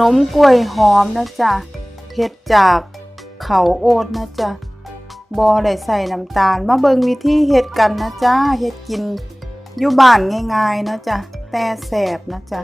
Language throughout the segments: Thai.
นมกล้วยหอมนะจ๊ะเฮ็ดจากเขาโอ๊ตนะจ๊ะบ่ได้ใส่น้ำตาล มาเบิงวิธีเฮ็ดกันนะจ๊ะเฮ็ดกินอยู่บ้านง่ายๆนะจ๊ะแต่แซ่บนะจ๊ะ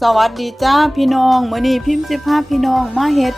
สวัสดีจ้าพี่น้องมื้อนี้พิมพ์สิพาพี่น้องมาเฮ็ด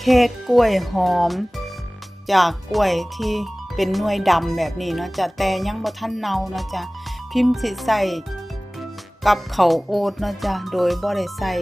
เค้กกล้วยหอม จากกล้วยที่ เป็นหน่วยดำแบบนี้เนาะจ้ะแต่ยังบ่ทันเนาเนาะจ้ะพิมพ์สิใส่กับเขาโอ๊ตเนาะจ้ะโดยบ่ได้ใส่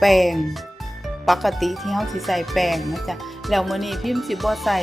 แป้งปกติที่เฮาสิใส่แป้งเนาะจ้ะแล้วมื้อนี้พิมพ์สิบ่ใส่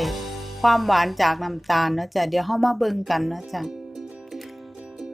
ความหวานจากน้ำตาลเนาะจ้ะเดี๋ยวเฮามาเบิ่งกันเนาะจ้ะ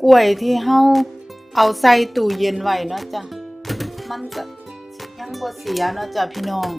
กล้วยที่เฮาเอาใส่ตู้เย็นไว้เนาะจ้ะมันก็ยังบ่เสียเนาะจ้ะพี่น้อง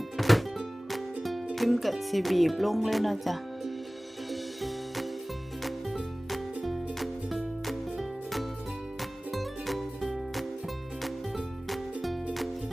พิมพ์ก็สิบีบลงเลยเนาะจ้ะ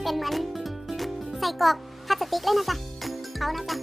เป็นเหมือนใส่กรอกพลาสติกเลยนะจ๊ะเขานะจ๊ะ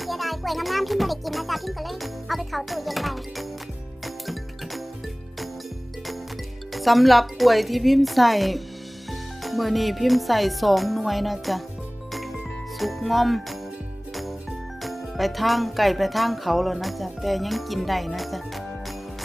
เสียดายกล้วยน้ำน้ำพิมพ์ไม่ได้กินนะจ๊ะพิมพ์ก็เลยเอาไปเขาตู้เย็นไว้สำหรับกล้วยที่พิมพ์ใส่เมื้อนี้พิมพ์ใส่สองหน่วยนะจ้ะสุกง่อม ไปทางไก่ไปทางเขาแล้วนะจ๊ะแต่ยังกินได้นะจ๊ะ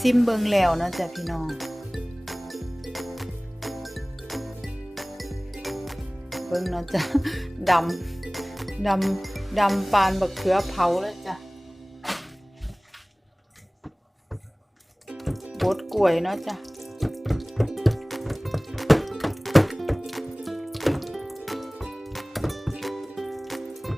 ซิมเบิงแล้วนะจ๊ะพี่น้อง เบิ่งเนาะจ้ะดำดำดำปานบักเขือเผาเลยจ้ะบดกล้วยเนาะจ้ะ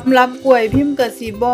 สำหรับกล้วยพิมพ์กับสีบ่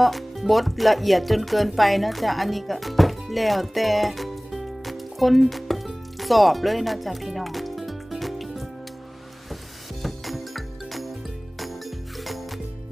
บดละเอียดจนเกินไปนะจ๊ะ อันนี้ก็แล้วแต่คน สอบเลยนะจ๊ะพี่น้อง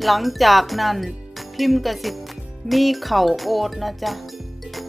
หลังจากนั้นพิมพ์ก็สิมีเข่าโอ๊ตนะจ๊ะ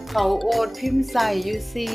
เข่าโอ๊ตพิมพ์ใส่ยูซี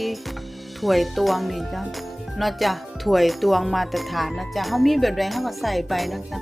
ถ้วยตวงนี่จ้ะเนาะจ๊ะถ้วยตวงมาตรฐานนะจ๊ะเฮามีแบบใดเฮาก็ใส่ไปนะจ๊ะ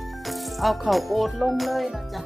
เอาเข่าโอ๊ตลงเลยนะจ๊ะ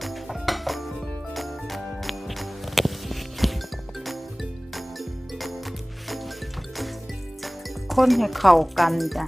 คนให้เข้ากันจ้ะ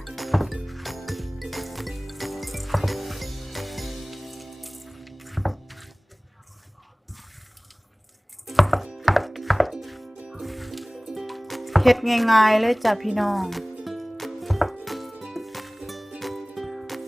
เฮ็ดง่ายๆเลยจ้ะพี่น้อง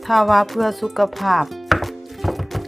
ถ้าว่าเพื่อสุขภาพ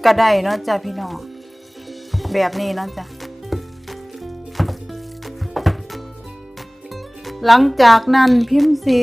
ก็ได้เนาะจ้ะพี่น้อง แบบนี้เนาะจ้ะ หลังจากนั้นพิมพ์สิ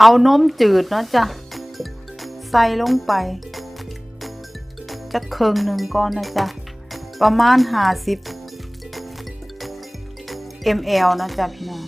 เอานมจืดเนาะจ้ะใส่ลงไปจักเครึ่งหนึ่งก้อนนะจ๊ะประมาณห้าสิบ ml เนาะจ้ะพี่น้อง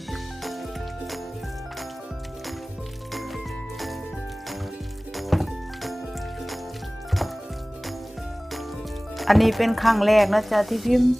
อันนี้เป็นครั้งแรกนะจ๊ะที่พิมพ์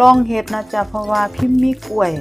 ลองเฮ็ดนะจ๊ะเพราะว่าพิมพ์มีกล้วย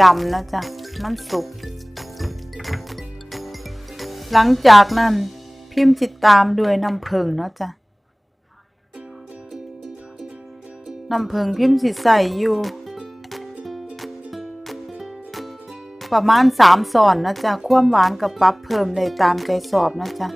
ดำนะจ๊ะมันสุก หลังจากนั้นพิมพ์จิตตามด้วยน้ำผึ้งนะจ๊ะน้ำผึ้งพิมพ์สิใส่อยู่ ประมาณสามส่อนนะจ๊ะความหวานกับปรับเพิ่มได้ตามใจสอบนะจ๊ะ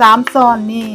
สามส่อนนี่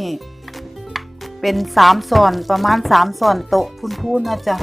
เป็นสามส่อนประมาณสามส่อนโต๊ะพูนๆนะจ๊ะ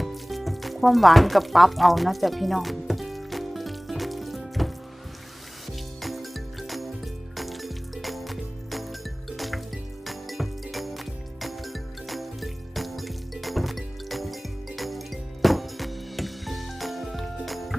ความหวานกับปรับเอานะจ๊ะพี่น้อง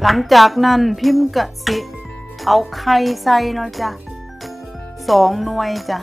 หลังจากนั้นพิมพ์กะสิ เอาไข่ใส่เนาะจ้ะสองหน่วยจ้ะ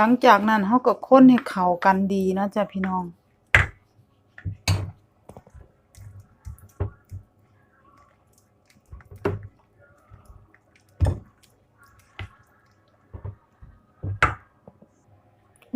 หลังจากนั้นเขาก็ค้นให้เข้ากันดีนะจ้ะพี่น้อง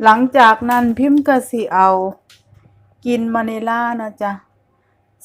หลังจากนั้นพิมพ์ก็สิเอา กินมาเนล่านะจ๊ะ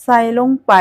ใส่ลงไป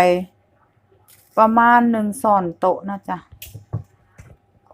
ประมาณหนึ่งส่อนโต๊ะนะจ๊ะ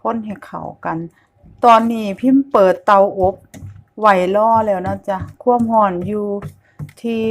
ค้นให้เข้ากัน ตอนนี้พิมพ์เปิดเตาอบไหวล่อแล้วนะจ๊ะความร้อนอยู่ที่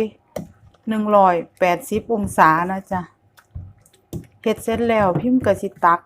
หนึ่งร้อยแปดสิบองศานะจ๊ะเฮ็ดเสร็จแล้วพิมพ์ก็สิตัก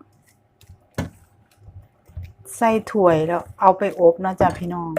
ใส่ถ้วยแล้วเอาไปอบนะจ๊ะพี่น้อง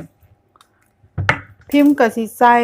พิมพ์ก็สิใส่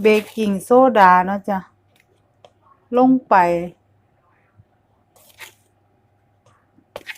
เบกกิ้งโซดานะจ๊ะลงไป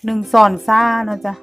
หนึ่งส่อนซ่านะจ๊ะ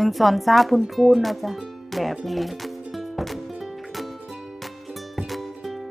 หนึ่งสอนซ่าพูนๆเนาะจ๊ะ แบบนี้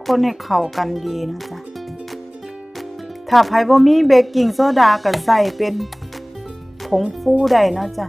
คนให้เข้ากันดีนะจ๊ะ ถ้าไผบ่มีเบกกิ้งโซดาก็ใส่เป็นผงฟูได้นะจ๊ะ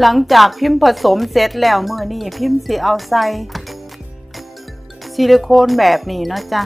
หลังจากพิมพ์ผสมเสร็จแล้วมื้อนี้พิมพ์สิเอาใส่ ซิลิโคนแบบนี้เนาะจ๊ะ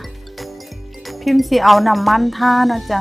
พิมพ์สิเอาน้ำมันท่าเนาะจ๊ะ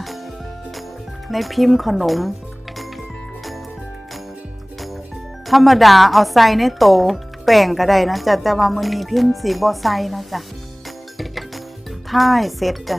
ในพิมพ์ขนม ธรรมดาเอาใส่ในโตแป้งก็ได้นะจ๊ะแต่ว่ามือนี้พิมพ์สีบ่ใส่นะจ๊ะท่ายเสร็จจ้ะ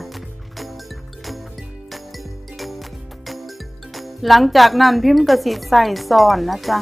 หลังจากนั้นพิมพ์ก็สิใส่ซ่อนนะจ๊ะ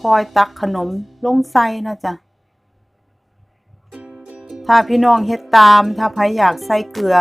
คอยตักขนมลงใส่นะจ๊ะ ถ้าพี่น้องเฮ็ดตาม ถ้าใครอยากใส่เกลือ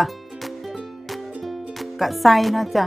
ก็ใส่นะจ๊ะ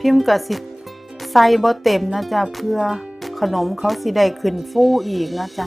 พิมพ์ก็สิใส่บ่เต็มนะจ๊ะเพื่อขนมเขาสิได้ขึ้นฟูอีกนะจ๊ะ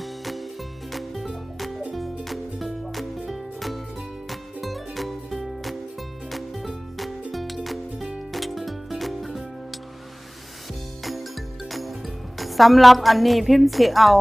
สำหรับอันนี้พิมพ์สิเอา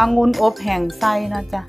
องุ่นอบแห้งใส่นะจ๊ะ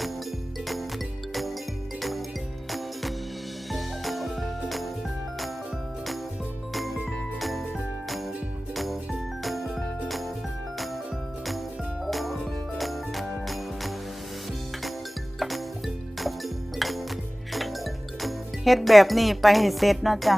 เฮ็ดแบบนี้ไปให้เสร็จนะจ๊ะ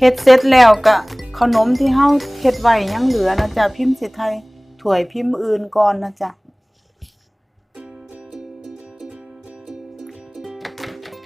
เฮ็ดเสร็จแล้วก็ขนมที่เฮาเฮ็ดไว้ยังเหลือนะจ๊ะพิมพ์สิไทยถ้วยพิมพ์อื่นก่อนนะจ๊ะ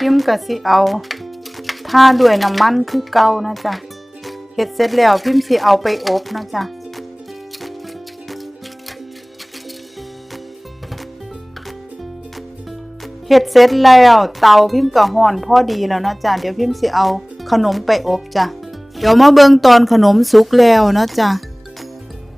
พิมพ์ก็สิเอาท่าด้วยน้ำมันคือเก่านะจ๊ะเฮ็ดเสร็จแล้วพิมพ์สิเอาไปอบนะจ๊ะเฮ็ดเสร็จแล้วเตาพิมพ์ก็ร้อนพอดีแล้วนะจ๊ะเดี๋ยวพิมพ์สิเอาขนมไปอบจ้ะเดี๋ยวมาเบิ่งตอนขนมสุกแล้วนะจ๊ะ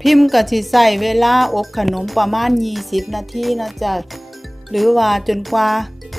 พิมพ์ก็สิใช้เวลาอบขนมประมาณ 20 นาทีนะจ๊ะหรือว่าจนกว่า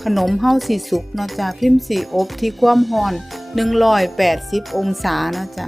ขนมเฮาสิสุกเนาะจ๊ะพิมพ์สิอบที่ความร้อน180 องศานะจ๊ะ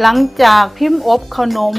หลังจากพิมพ์อบขนม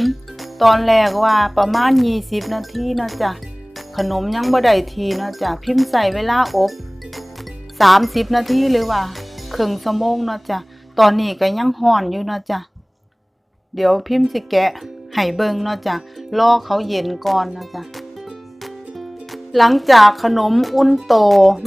ตอนแรกว่าประมาณ 20 นาทีเนาะจ๊ะขนมยังบ่ได้ทีเนาะจ๊ะพิมพ์ใส่เวลาอบ 30 นาทีหรือว่าครึ่งชั่วโมงเนาะจ๊ะตอนนี้ก็ยังร้อนอยู่เนาะจ๊ะเดี๋ยวพิมพ์สิแกะ ให้เบิ่งเนาะจ๊ะรอเขาเย็นก่อนเนาะจ๊ะหลังจากขนมอุ่นโต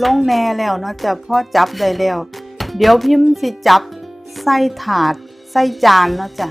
ลงแน่แล้วเนาะจ๊ะพ่อจับได้แล้ว เดี๋ยวพิมพ์สิจับใส่ถาดใส่จานเนาะจ๊ะ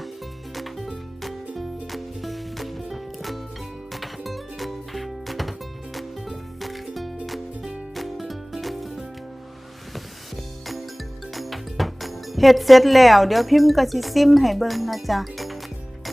เฮ็ดเสร็จแล้ว เดี๋ยวพิมพ์ก็สิซิมให้เบิ่งนะจ๊ะ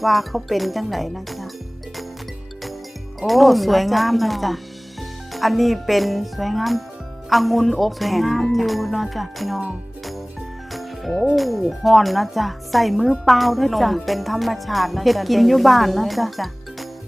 ว่าเขาเป็นจังไดนะจ๊ะโอ้นุ่มนะสวยงามนะจ๊ะจ๊ะอันนี้เป็นสวยงามองุ่นอบสวยแห้งงามนะอจ๊ะยู่เนาะจ้ะพี่น้องโอ้ฮ้อนนะจ๊ะใส่มือเปล่าด้วยนจ้ะมเป็นธรรมชาตินะเฮ็ดจ๊ะกินอยู่บ้านนะเด้งๆจ๊ะเลย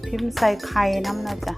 พิมพ์ใส่ไข่น้ำนะจ๊ะ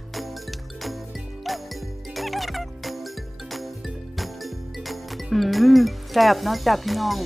อืมแซ่บเนาะจ๊ะพี่น้อง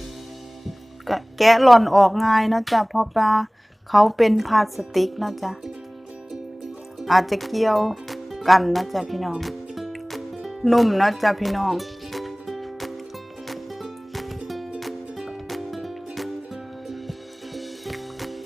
กะแกะหล่อนออกง่ายเนาะจ๊ะเพราะปลา เขาเป็นพลาสติกเนาะจ๊ะ อาจจะเกี่ยวกันเนาะจ๊ะพี่น้อง นุ่มเนาะจ๊ะพี่น้อง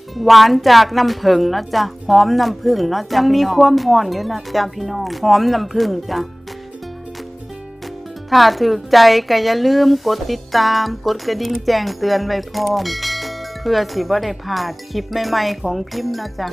อหวานจากน้ำผึ้งเนาะจ้ะหอมน้ำผึ้งเนาะจ้ะยังมีความหอนอยู่นะจ้ะพี่น้องหอมน้ำผึ้งจ้ะถ้าถูกใจก็อย่าลืมกดติดตาม กดกระดิ่งแจ้งเตือนไว้พร้อมเพื่อสิบ่ได้พลาดคลิปใหม่ๆของพิมพ์นะจ๊ะ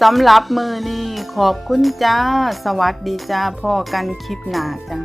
สำหรับมือนี้ขอบคุณจ้า สวัสดีจ้าพ่อกันคลิปหน้าจ้า